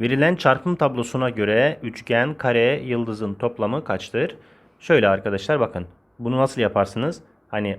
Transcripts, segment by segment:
Verilen çarpım tablosuna göre üçgen, kare, yıldızın toplamı kaçtır? Şöyle arkadaşlar bakın. Bunu nasıl yaparsınız? Hani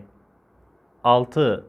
6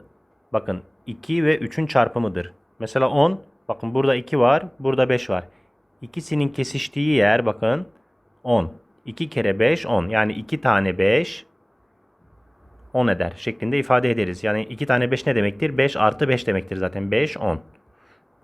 bakın 2 ve 3'ün çarpımıdır. Mesela 10 bakın burada 2 var, burada 5 var. İkisinin kesiştiği yer bakın 10. 2 kere 5 10. Yani 2 tane 5 10 eder şeklinde ifade ederiz. Yani 2 tane 5 ne demektir? 5 artı 5 demektir zaten. 5 10.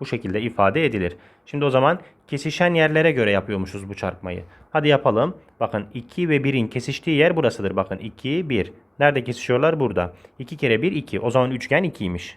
Bu şekilde ifade edilir. Şimdi o zaman kesişen yerlere göre yapıyormuşuz bu çarpmayı. Hadi yapalım. Bakın 2 ve 1'in kesiştiği yer burasıdır. Bakın 2, 1. Nerede kesişiyorlar? Burada. 2 kere 1, 2. O zaman üçgen 2'ymiş.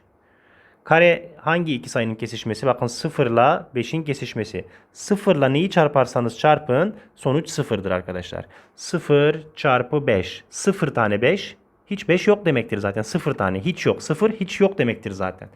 Kare hangi iki sayının kesişmesi? Bakın 0 ile 5'in kesişmesi. 0 ile neyi çarparsanız çarpın sonuç 0'dır arkadaşlar. 0 çarpı 5. 0 tane 5. Hiç 5 yok demektir zaten. 0 tane hiç yok. 0 hiç yok demektir zaten.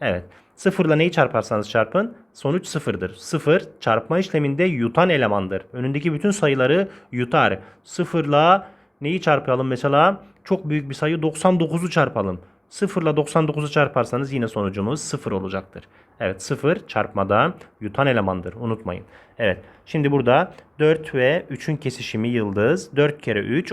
Evet. 0 ile neyi çarparsanız çarpın sonuç 0'dır. 0 çarpma işleminde yutan elemandır. Önündeki bütün sayıları yutar. 0 ile neyi çarpalım mesela? Çok büyük bir sayı 99'u çarpalım. 0 ile 99'u çarparsanız yine sonucumuz 0 olacaktır. Evet 0 çarpmada yutan elemandır. Unutmayın. Evet şimdi burada 4 ve 3'ün kesişimi yıldız. 4 kere 3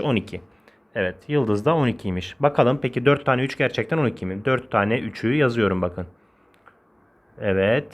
12. Evet yıldız da 12'ymiş. Bakalım peki 4 tane 3 gerçekten 12 mi? 4 tane 3'ü yazıyorum bakın. Evet.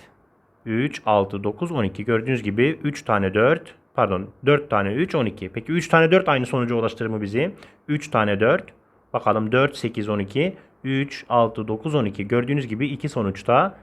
3, 6, 9, 12. Gördüğünüz gibi 3 tane 4, pardon 4 tane 3, 12. Peki 3 tane 4 aynı sonuca ulaştırır mı bizi? 3 tane 4. Bakalım 4, 8, 12. 3, 6, 9, 12. Gördüğünüz gibi iki sonuçta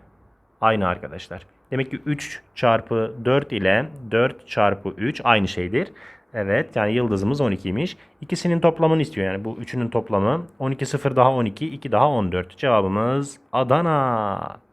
aynı arkadaşlar. Demek ki 3 çarpı 4 ile 4 çarpı 3 aynı şeydir. Evet yani yıldızımız 12'ymiş. İkisinin toplamını istiyor yani bu üçünün toplamı. 12 0 daha 12, 2 daha 14. Cevabımız Adana.